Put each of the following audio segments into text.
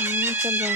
嗯，真的。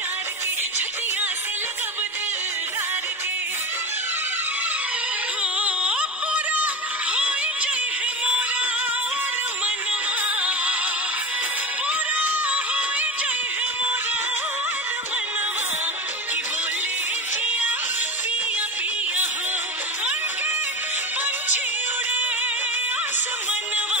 आसमनवा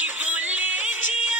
कि बोले जिया